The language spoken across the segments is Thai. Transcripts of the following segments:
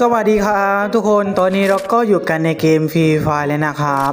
สวัสดีครับทุกคนตอนนี้เราก็อยู่กันในเกมฟรีไฟเลยนะครับ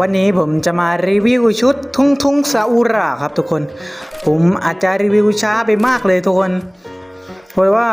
วันนี้ผมจะมารีวิวชุดทุ่งทุ่งซาอุระครับทุกคน ผมอาจจะรีวิวช้าไปมากเลยทุกคนเพราะว่า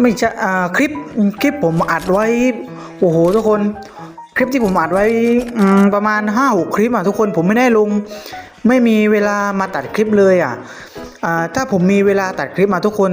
ไม่ใช่คลิปคลิปผมอัดไว้โอ้โหทุกคนคลิปที่ผมอัดไว้ประมาณ5้าหคลิปอะทุกคนผมไม่ได้ลง ไม่มีเวลามาตัดคลิปเลยอะ ถ้าผมมีเวลาตัดคลิปมาทุกคน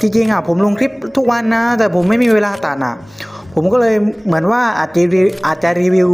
จริงๆอะผมลงคลิปทุกวันนะ แต่ผมไม่มีเวลาตัดอะ ผมก็เลยเหมือนว่าอาจจะอาจจะรีวิว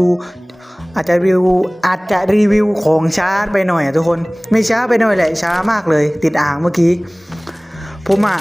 อาจจะรีวิวอาจจะรีวิวของช้าไปหน่อยอะทุกคนไม่ช้าไปหน่อยแหละช้ามากเลย ติดอ่างเมื่อกี้ ผมอะ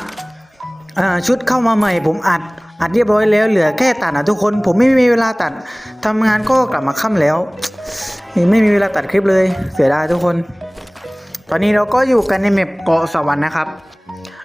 ชุดเข้ามาใหม่ ผมอัดอัดเรียบร้อยแล้วเหลือแค่ตัดอะทุกคน ผมไม่มีเวลาตัดทำงานก็กลับมาค่ำแล้ว ไม่มีเวลาตัดคลิปเลยเสียดายทุกคน ตอนนี้เราก็อยู่กันในแมปเกาะสวรรค์นะครับ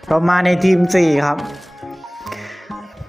เรามาในทีม4ครับ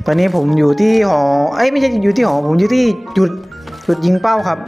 ตอนนี้ผมอยู่ที่หอ เอ้ยไม่ใช่อยู่ที่หอ ผมอยู่ที่จุดจุดยิงเป้าครับ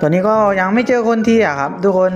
ตอนนี้ก็ยังไม่เจอคนที่อะครับ ทุกคน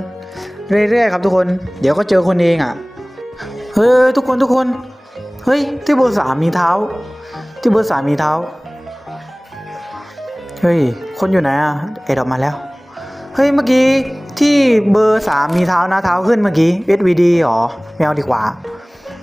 เรื่อยๆครับ ทุกคน เดี๋ยวก็เจอคนเองอะ เฮ้ยทุกคนทุกคน เฮ้ยที่เบอร์สามมีเท้า ที่เบอร์สามมีเท้า เฮ้ยคนอยู่ไหนอะ เอ็ดออกมาแล้ว เฮ้ยเมื่อกี้ ที่เบอร์สามมีเท้านะเท้าขึ้นเมื่อกี้ SVD หรอไม่เอาดีกว่า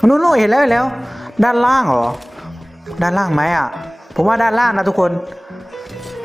นู้นๆเห็นแล้วเห็นแล้ว ด้านล่างหรอ ด้านล่างไหมอะ ผมว่าด้านล่างนะทุกคน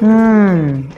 อืม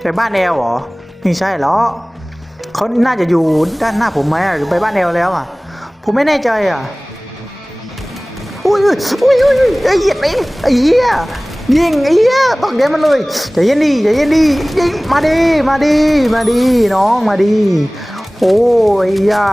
ไปบ้านแอลหรอไม่ใช่หรอเขาน่าจะอยู่ด้านหน้าผมไหมหรือไปบ้านแอลแล้วอะ ผมไม่แน่ใจอะอุ้ยอุ้ยอุ้ยอุ้ยไอ้เหี้ยไอ้เหี้ย ยิงไอ้เหี้ยตอกเดียวมันเลยใจเย็นดีใจเย็นดียิงมาดีมาดีมาดีน้องมาดีโอ้ยย่า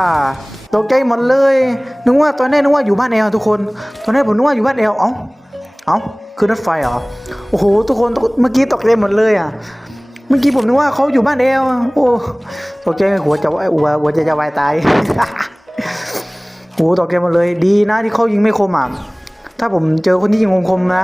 ตกใจหมดเลยนึกว่าตอนแรกนึกว่าอยู่บ้านแอลทุกคน ตอนแรกผมนึกว่าอยู่บ้านแอลเอ้าเอ้าคือรถไฟเหรอโอ้โหทุกคนทุกเมื่อกี้ตกใจหมดเลยอะเมื่อกี้ผมนึกว่าเขาอยู่บ้านแอลโอ้ตกใจหัวจะหัวหัวใจจะวายตายโหตกใจหมดเลยดีนะที่เขายิงไม่คมอะถ้าผมเจอคนที่ยิงคมๆนะ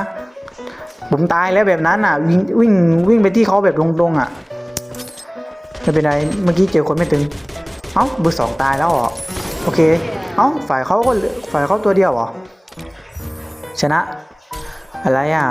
ผมตายแล้วแบบนั้นอะ วิ่งวิ่งวิ่งไปที่เขาแบบตรงๆอะไม่เป็นไรเมื่อกี้เจอคนไม่ถึง เอ้าเบอร์สองตายแล้วเหรอโอเค เอ้าฝ่ายเขาก็ฝ่ายเขาตัวเดียวเหรอชนะ อะไรอะ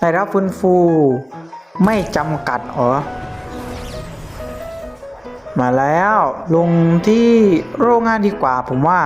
ได้รับฟื้นฟูไม่จำกัดเหรอมาแล้วลงที่โรงงานดีกว่าผมว่า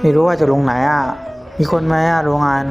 ไม่รู้ว่าจะลงไหนอะ มีคนไหมอะโรงงาน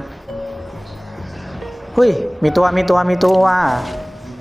ฮ้ย มีตัว มีตัว มีตัว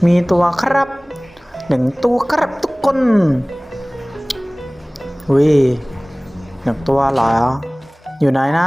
มีตัวครับหนึ่งตัวครับทุกคนเฮ้ยหนึ่งตัวเหรอ อยู่ไหนนะ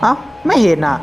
เอ้า ไม่เห็นอะ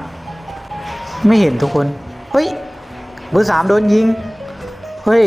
ไม่เห็นทุกคน เฮ้ยเบอร์สามโดนยิง เฮ้ย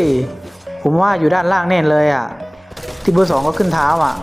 ผมว่าอยู่ด้านล่างแน่เลยอะ ที่เบอร์สองก็ขึ้นเท้าอะ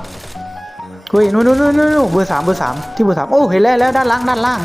เฮ้ยนู่นนู่นนู่นนู่นเบอร์สามเบอร์สามที่เบอร์สามโอ้เห็นแล้วแล้วด้านล่างด้านล่าง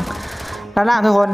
ด้านล่างทุกคน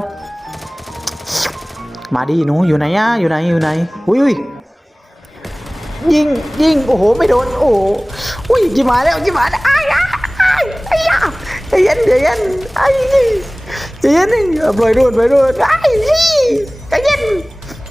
มาดิหนูอยู่ไหนอะอยู่ไหนอยู่ไหนอุ้ยยิงยิงโอ้โหไม่โดนโอ้อุ้ยจิมาแล้วจิมาแล้วไอ้ยไอ้ไอ้ยใจเย็นใจเย็นไอ้ใจเย็นนี่ปล่อยโดนปล่อยโดนไอ้ใจเย็น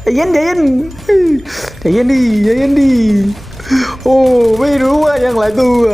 ใจเย็นใจเย็นใจเย็นดีใจเย็นดีโอ้ไม่รู้ว่ายังหลายตัว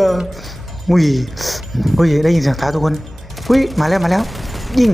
อุ้ยอุ้ยได้ยินเสียงท้าทุกคนอุ้ยมาแล้วมาแล้วยิง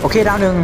โอเคดาวหนึ่ง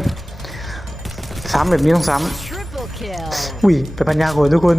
ซ้ำแบบนี้ต้องซ้ำ Triple kill. อุ้ยเป็นปัญญาโหดทุกคน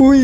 อุ้ย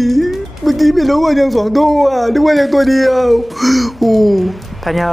เมื่อกี้ไม่รู้ว่ายังสองตัวนึกว่ายังตัวเดียวอู้ปัญญา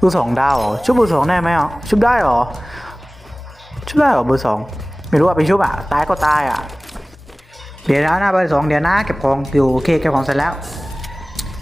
ดูสองดาวเหรอชุบเบอร์สองได้ไหมอะชุบได้เหรอชุบได้เหรอเบอร์สองไม่รู้อะไปชุบอะตายก็ตายอะเดี๋ยวนะหน้าเบอร์สองเดี๋ยวนะเก็บของอยู่โอเคเก็บของเสร็จแล้ว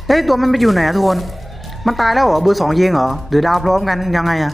เฮ้ยตัวมันไปอยู่ไหนอะทุกคนมันตายแล้วเหรอเบอร์สองยิงเหรอหรือดาวพร้อมกันยังไงอะ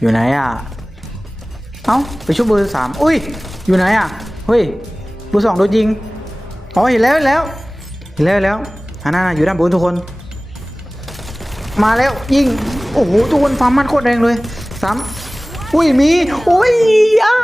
อยู่ไหนอะ เอ้าไปชุบเบอร์สามอุ้ย อยู่ไหนอะ เฮ้ยเบอร์สองโดนยิง อ๋อเห็นแล้วเห็นแล้วเห็นแล้วแล้วอันนั้นน่ะอยู่ด้านบนทุกคน มาแล้วยิง โอ้โหทุกคนฟาร์มมันโคตรแรงเลยสามอุ้ยมีอุ้ยอ้า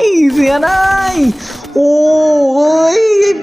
ยเสียได้โอ้ย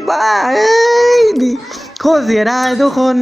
บ้าเอ้ยดิโคตรเสียไดายทุกคน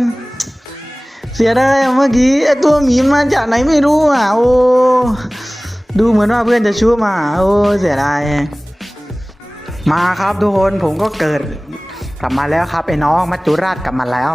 เสียไดายอะเมื่อกี้ไอตัวหมีมาจากไหนไม่รู้อะโอ้ ดูเหมือนว่าเพื่อนจะชู้มา โอ้เสียดาย มาครับทุกคนผมก็เกิดกลับมาแล้วครับไอ้น้องมัจจุราชกลับมาแล้ว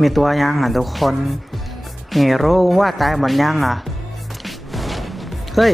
มีตัวยังอะทุกคนเฮโร่ว่าตายหมดยังอะ เฮ้ย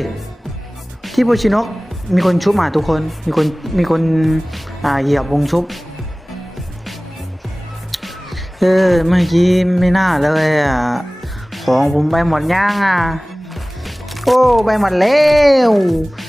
ที่โบชิโนะมีคนชุบมาทุกคน มีคน มีคน อ่า เหยียบวงชุบ เออ เมื่อกี้ไม่น่าเลยอะ ของผมไปหมดยังอะ อ้ไปหมดแล้ว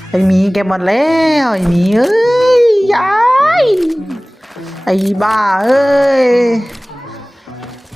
ไอหมีแกหมดแล้วไอหมีเอ้ยยายไอบ้าเอ้ย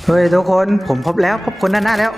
เฮ้ยทุกคนผมพบแล้วพบคนด้านหน้าแล้ว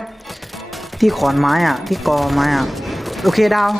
ที่ขอนไม้อะ ที่กอไม้อะโอเคดาว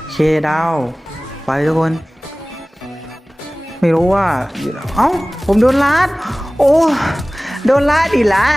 โอเคดาวไปทุกคน ไม่รู้ว่าอยู่ไหนเอ้าผมโดนลัดโอ้โดนลัดอีกแล้ว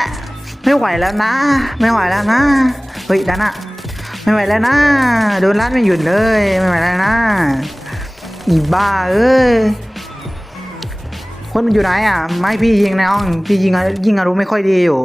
ไม่ไหวแล้วนะ ไม่ไหวแล้วนะ เฮ้ยด้านหน้า ไม่ไหวแล้วนะ โดนลัดไม่หยุดเลย ไม่ไหวแล้วนะ อีบ้าเอ้ย คนมันอยู่ไหนอะ ไม่พี่ยิงน้อง พี่ยิงยิงอารมณ์ไม่ค่อยดีอยู่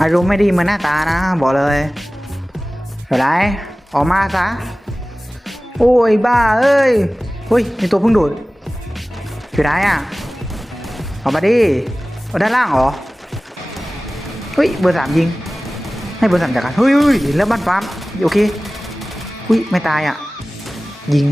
อารมณ์ไม่ดีเหมือนหน้าตานะ บอกเลยเห็นไรออกมาซะ โอ้ยบ้าเอ้ยเฮ้ยมีตัวเพิ่งโดดอยู่ไหนอะออกมาดิเอาด้านล่างเหรอ เฮ้ยเบอร์สามยิง ให้เบร์สามจัดการเฮ้ยเฮ้ยแล้วบ้านฟาร์มโอเคอุ้ยไม่ตายอะ ยิง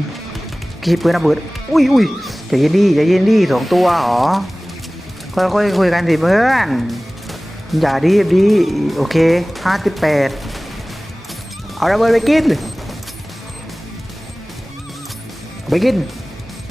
คีปืนระเบิดอุ้ยอุ้ยใจเย็นดีใจเย็นดีสองตัวเหรอค่อยๆคุยกันสิเพื่อนอย่าดีบดีโอเคห้าสิบแปดเอาระเบิดไปกินไปกิน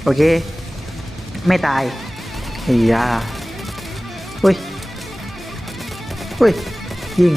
โอเค ไม่ตายไอ้ยาอุ้ยอุ้ยยิง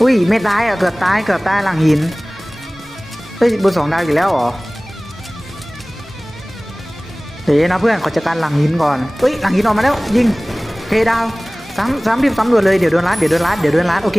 อุ้ยไม่ตายอะเกือบตายเกือบตายหลังหินเฮ้ยบอร์สองดาวอีกแล้วเหรอเดี๋ยวนะเพื่อนขอจัดการหลังหินก่อนเฮ้ยหลังหินออกมาแล้วยิงเคดาวซ้ำซ้ำรีบซ้ำด่วนเลยเดี๋ยวโดนรัดเดี๋ยวโดนรัดเดี๋ยวโดนรัดโอเค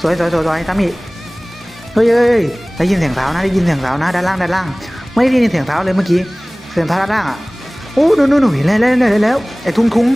สวยสวยสวยสวยซ้ำอีกเฮ้ยเฮ้ยได้ยินเสียงเท้านะได้ยินเสียงเท้านะด้านล่างด้านล่าง ไม่ได้ยินเสียงเท้าเลยเมื่อกี้เสียงเท้าด้านล่างอะโอ้ดูดูหนูเห็นแล้วแล้วแล้วแล้วไอ้ทุ่งทุ่ง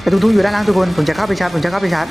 ไอ้ทุ่งทุ่งอยู่ด้านล่างทุกคนผมจะเข้าไปชาร์จผมจะเข้าไปชาร์จ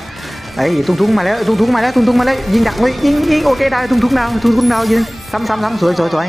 ไอ้ทุ่งทุ่งมาแล้วทุ่งทุ่งมาแล้วทุ่งทุ่งมาแล้วยิงดักไว้ยิงยิงโอเคไดาวทุ่งทุ่งดาวทุ่งทุ่งดาวยิงซ้ำซ้ำซ้ำสวยสวยสวย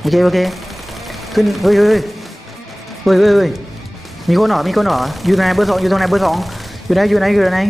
โอเคโอเคขึ้นเฮ้ยเฮ้ยเฮ้ยเฮ้ยเฮ้ยมีคนหรอมีคนหรออยู่ไหนเบอร์สองอยู่ตรงไหนเบอร์สองอยู่ไหนอยู่ไหนอยู่ไหน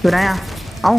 อยู่ไหนอะเอ้า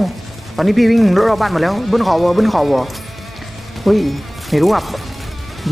ตอนนี้พี่วิ่งรอบบ้านหมดแล้วบนขาวบนขาวเฮ้ยไม่รู้อะ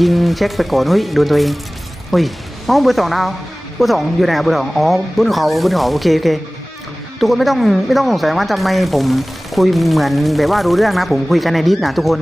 ยิงเช็คไปก่อนเฮ้ยโดนตัวเองเฮ้ยอ้าเบอร์สองดาวเบอร์สองอยู่ไหนเบอร์สองอ๋อบนเขาบนเขาโอเคโอเค ทุกคนไม่ต้องไม่ต้องสงสัยว่าทำไมผมคุยเหมือนแบบว่ารู้เรื่องนะ ผมคุยกันในดิสนะทุกคน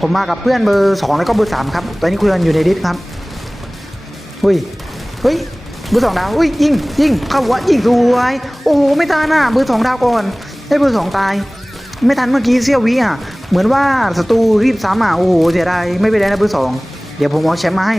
ผมมากับเพื่อนเบอร์สองแล้วก็เบอร์สามครับ ตอนนี้คุยกันอยู่ในดิสครับเฮ้ยเฮ้ยเบอร์สองดาวเฮ้ยยิงยิงเข้าหัวยิงสวยโอ้โหไม่ตายน่ะเบอร์สองดาวก่อนให้เบอร์สองตาย ไม่ทันเมื่อกี้เซี่ยววิอะเหมือนว่าศัตรูรีบซ้ำอะโอ้โหเสียดายไม่เป็นไรนะเบอร์สองเดี๋ยวผมเอาแชมป์มาให้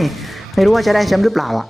ไม่รู้ว่าจะได้แชมป์หรือเปล่าอะ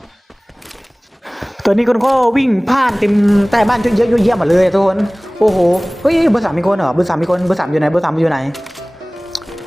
ตอนนี้คนก็วิ่งผ่านเต็มใต้บ้านเยอะๆเยี่ยมหมดเลยทุกคนโอ้โหเฮ้ยเบอร์สามมีคนเหรอเบอร์สามมีคนเบอร์สามอยู่ไหนเบอร์สามอยู่ไหน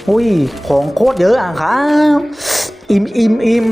อุ้ยของโคตรเยอะอะครับอิ่มอิ่มอิ่ม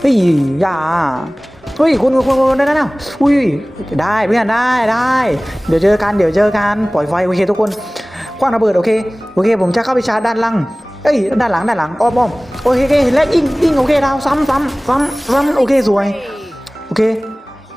เฮ้ยอย่าเฮ้ยคุณคุณคุณได้แล้วนะอุ้ยได้เพื่อนได้ได้ เดี๋ยวเจอกันเดี๋ยวเจอกันปล่อยไฟโอเคทุกคนคว้างระเบิดโอเคโอเค ผมจะเข้าไปชาร์จด้านล่างเอ้ยด้านหลังด้านหลังอ้อมอ้อมโอเคโอเคแล้วยิงยิงโอเคดาวซ้ำซ้ำซ้ำซ้ำโอเคสวยโอเค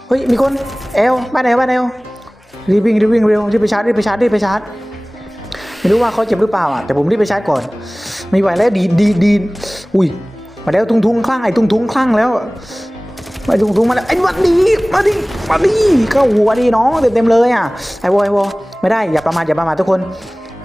เฮ้ยมีคนเอลบ้านเอลบ้านเอลรีบวิ่งรีบวิ่งเร็วรีบไปชาร์จรีบไปชาร์จรีบไปชาร์จไม่รู้ว่าเขาเจ็บหรือเปล่าอะแต่ผมรีบไปชาร์จก่อน ไม่ไหวแล้วดีดีดีอุ้ยมาแล้วทุงทุงคลั่งไอ้ทุงทุงคลั่งแล้วมาทุงทุงมาแล้วไอ้วัดดีมาดิมาดิเข้าหัวดีน้องเต็มเต็มเลยอะไอ้วอไอ้วอไม่ได้อย่าประมาทอย่าประมาททุกคน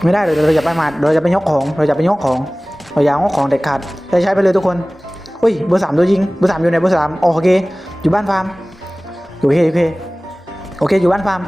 ไม่ได้เราเราอย่าประมาทเราจะไปยกของเราจะไปยกของเราอย่ายกของเด็ดขาดใช้ไปเลยทุกคนอุ้ยเบอร์สามตัวยิงเบอร์สามอยู่ไหนเบอร์สามโอเคอยู่บ้านฟาร์ม โอเคโอเคโอเคอยู่บ้านฟาร์ม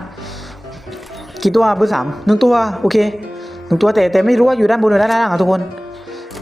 กี่ตัวเบอร์สามหนึ่งตัวโอเคหนึ่งตัวแต่แต่ไม่รู้ว่าอยู่ด้านบนหรือด้านล่างอะทุกคน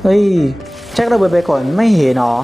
เฮ้ยเช็คระเบิดไปก่อนไม่เห็นหรอ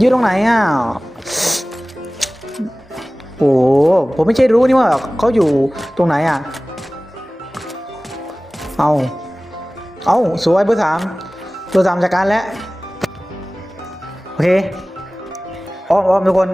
ยืดตรงไหนอะโอ้ผมไม่ใช่รู้นี่ว่าเขาอยู่ตรงไหนอะเอาเอาสวยเบอร์สามเบอร์สามจากการแล้วโอเคอ้อมอ้อมทุกคน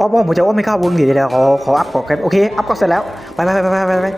อ้อมอ้อมผมจะอ้อมไม่เข้าวงเดี๋ยวเดี๋ยวขอขออัพก่อนครับโอเคอัพก็เสร็จแล้วไปไปไปไปไปไป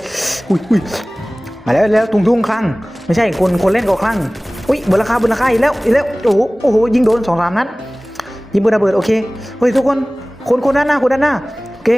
อุ้ยอุ้ยมาแล้วแล้วทุ่งทุ่งคลั่งไม่ใช่คนคนเล่นก็คลั่งอุ้ยบนราคาบนราคาอีกแล้วอีกแล้วโอ้โหโอ้โหยิงโดนสองสามนัดยิงบนระเบิดโอเคเฮ้ยทุกคนคนคนด้านหน้าคนด้านหน้าโอเค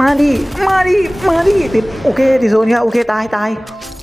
มาดิมาดิมาดิติดโอเคติดโซนเนี่ยโอเคตายตาย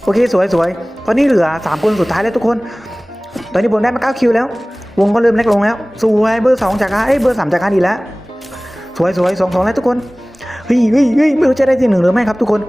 โอเคสวยสวยตอนนี้เหลือสามคนสุดท้ายแล้วทุกคน ตอนนี้ผมได้มาเก้าคิวแล้ว วงก็เริ่มเล็กลงแล้วสวยเบอร์สองจากการเอ้ยเบอร์สามจากการอีแล้ว สวยสวยสองสองแล้วทุกคนเฮ้ยเฮ้ยเฮ้ยไม่รู้จะได้ที่หนึ่งหรือไม่ครับทุกคน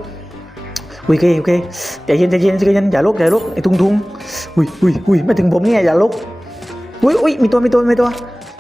อุ้ยโอเคโอเคใจเย็นใจเย็นใจเย็นอย่าลุกอย่าลุกไอ้ทุงทุงอุ้ยอุ้ยอุ้ยไม่ถึงผมเนี่ยอย่าลุกอุ้ยอุ้ยมีตัวมีตัวมีตัว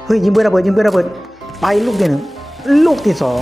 เฮ้ยยิงเบอร์ระเบิดยิงเบอร์ระเบิดไปลูกที่หนึ่งลูกที่สอง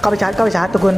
เข้าไปชาร์จเข้าไปชาร์จทุกคน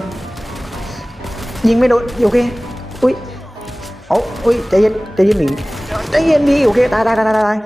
ยิงไม่โดนโอเคอุ้ยเอาอุ้ยใจเย็นใจเย็นหนีใจเย็นดีโอเคตายตายตายตายตาย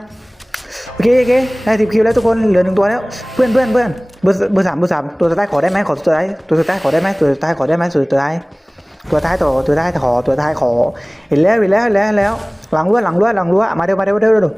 โอเคโอเคได้สิบคิวแล้วทุกคนเหลือหนึ่งตัวแล้วเพื่อนเพื่อนเพื่อนเบอร์เบอร์สามเบอร์สามตัวสุดท้ายขอได้ไหมขอตัวสุดท้ายตัวสุดท้ายขอได้ไหมตัวสุดท้ายขอได้ไหมตัวสุดท้ายตัวท้ายต่อตัวท้ายขอตัวท้ายขอเห็นแล้วเห็นแล้วเห็นแล้วเห็นแล้วหลังรั้วหลังรั้วหลังรั้วมาเร็วมาเร็วมาเร็วมาเร็ว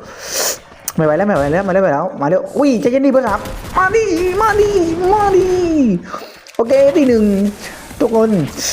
ไม่ไหวแล้วไม่ไหวแล้วมาเร็วมาแล้วมาเร็วอุ้ยใจเย็นดีเบอร์สามมาดิมาดิมาดิโอเคที่หนึ่งทุกคน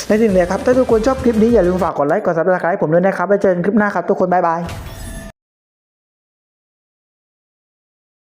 ในสิ่งเลยครับถ้าทุกคนชอบคลิปนี้อย่าลืมฝากกดไลค์กดซับสไครต์ผมด้วยนะครับไว้เจอกันคลิปหน้าครับทุกคนบ๊ายบาย